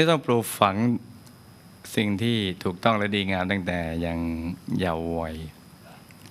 นี่ต้องปลูกฝังสิ่งที่ถูกต้องและดีงามตั้งแต่ยังเยาว์วัย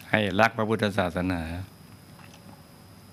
ให้รักพระพุทธศาสนา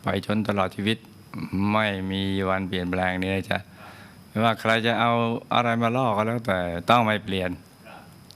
ไปจนตลอดชีวิตไม่มีวันเปลี่ยนแปลงนี่นะจ๊ะไม่ว่าใครจะเอาอะไรมาล่อก็แล้วแต่ต้องไม่เปลี่ยน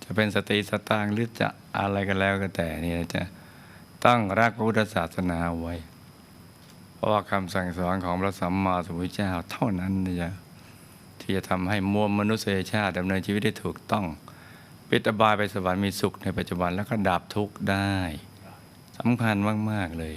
จะเป็นสตรีสตางหรือจะอะไรกันแล้วก็แต่นี่นะจ๊ะต้องรักพระพุทธศาสนาไว้ เพราะว่าคำสั่งสอนของพระสัมมาสัมพุทธเจ้าเท่านั้นนะจ๊ะ ที่จะทำให้มวลมนุษยชาติดำเนินชีวิตได้ถูกต้อง ปิดอบายไปสวรรค์มีสุขในปัจจุบันแล้วก็ดับทุกข์ได้สำคัญมาก ๆ เลย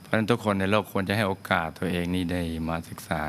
เพราะฉะนั้นทุกคนในโลกควรจะให้โอกาสตัวเองนี่ได้มาศึกษา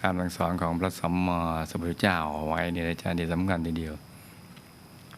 การสั่งสอนของพระสัมมาสัมพุทธเจ้าเอาไว้ในอาจารย์ที่สำคัญทีเดียว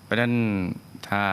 เพราะฉะนั้นถ้า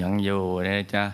ยังอยู่นะจ๊ะ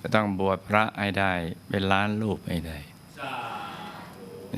ก็ต้องบวชพระให้ได้เป็นล้านรูปให้ได้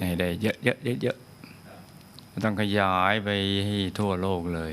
ให้ได้เยอะเยอะเยอะเยอะๆ ต้องขยายไปให้ทั่วโลกเลย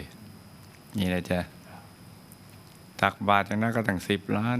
นี่นะจ๊ะตักบาตรอย่างนั้นก็ตั้งสิบล้าน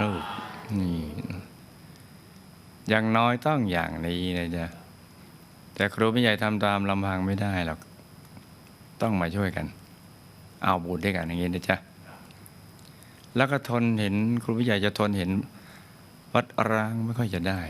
รูปนี่อย่างน้อยต้องอย่างนี้นะจ๊ะแต่ครูไม่ใหญ่ทำตามลำพังไม่ได้หรอก ต้องมาช่วยกัน เอาบุญด้วยกันอย่างนี้นะจ๊ะแล้วก็ทนเห็นครูผู้ใหญ่จะทนเห็น วัดร้างไม่ค่อยจะได้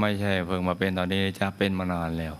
ไม่ใช่เพิ่งมาเป็นตอนนี้นะจ๊ะเป็นมานานแล้ว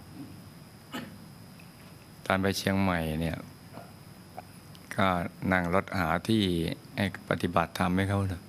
ตอนไปเชียงใหม่เนี่ยก็นั่งรถหาที่ให้ปฏิบัติธรรมให้เขาเลย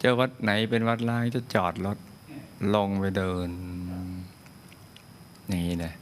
เจอวัดไหนเป็นวัดร้างจะจอดรถลงไปเดินนี้นะ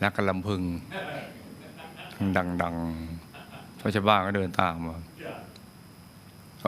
แล้วก็ลำพึง ดังๆเพราะชาวบ้านก็เดินตามมา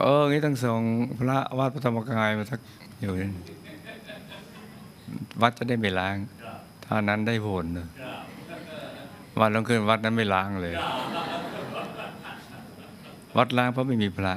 เอองี้ต้องส่งพระวัดพระธรรมกายมาสักอยู่นี่วัดจะได้ไม่ล้าง ถ้านั้นได้ผลนะ วันลงคืนวัดนั้นไม่ล้างเลย วัดล้างเพราะไม่มีพระ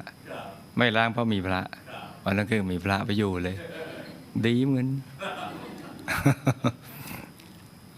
ไม่ล้างเพราะมีพระ วันนั้นคือมีพระไปอยู่เลย ดีเหมือน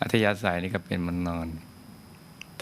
อัธยาศัยนี่ก็เป็นมันนอน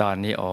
ตอนนี้โอ้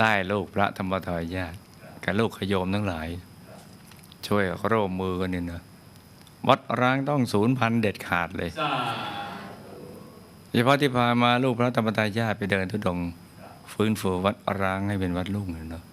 ได้ลูกพระธรรมทายญาทกับลูกขโยมทั้งหลาย ช่วยร่วมมือกันนี่นะวัดร้างต้องศูนย์พันเด็ดขาดเลย เฉพาะที่พามาลูกพระธรรมทายาทไปเดินทุดงค์ฟื้นฟูวัดร้างให้เป็นวัดลุ่งเลยเนาะ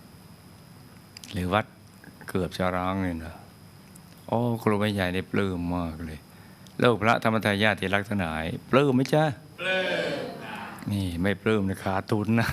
หรือวัดเกือบจะร้างเลยนะโอ้ครูไม่ใหญ่ได้ปลื้มมากเลยลูกพระธรรมทายาทที่รักสนายปลื้มไหมจ๊ะนี่ไม่ปลื้มนะขาดทุนนะ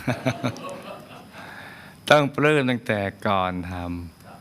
ต้องปลื้มตั้งแต่ก่อนท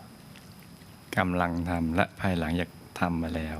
ำกำลังทำและภายหลังอยากทำมาแล้ว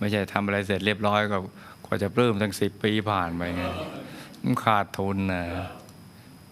ไม่ใช่ทำอะไรเสร็จเรียบร้อยก็กว่าจะปลื้มตั้งสิบปีผ่านไปไงมันขาดทุนนะ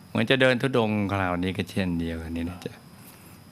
เหมือนจะเดินทุดงค์คราวนี้ก็เช่นเดียวกันนี่นะจ๊ะ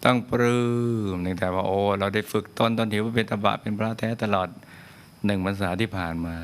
ต้องปลื้มตั้งแต่ว่าโอ้เราได้ฝึกตนตอนถือว่าเป็นตบะเป็นพระแท้ตลอดหนึ่งพรรษาที่ผ่านมา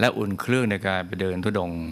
และอุ่นเครื่องในการไปเดินทุดงค์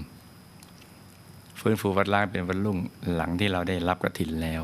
ฟื้นฟูวัดล้างเป็นวันรุ่งหลังที่เราได้รับกระถินแล้ว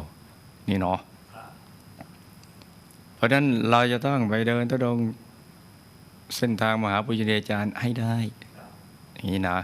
นี่เนาะเพราะฉะนั้นเราจะต้องไปเดินทุดงค์ เส้นทางมหาปุญญาจารย์ให้ได้อย่างนี้นะ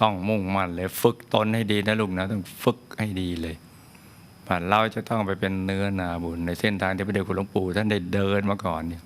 ต้องมุ่งมั่นเลย ฝึกตนให้ดีนะลูกนะต้องฝึกให้ดีเลยผ่านเราจะต้องไปเป็นเนื้อนาบุญ ในเส้นทางที่พระเดชคุณหลวงปู่ท่านได้เดินมาก่อนเนี่ย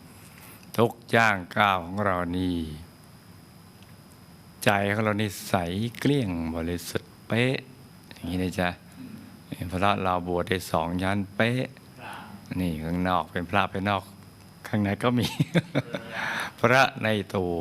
ทุกย่างก้าวของเรานี่ใจของเรานี่ใสเกลี้ยงบริสุทธิ์เป๊ะอย่างนี้นะจ๊ะพระเราบวชได้สองชั้นเป๊ะนี่ข้างนอกเป็นพระไปนอก ข้างในก็มี พระในตัว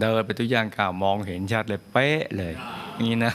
เดินไปทุกอย่างก้าวมองเห็นชัดเลยเป๊ะเลย อย่างนี้นะ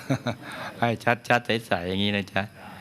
ให้ชัดชัดๆใส ๆ อย่างนี้นะจ๊ะ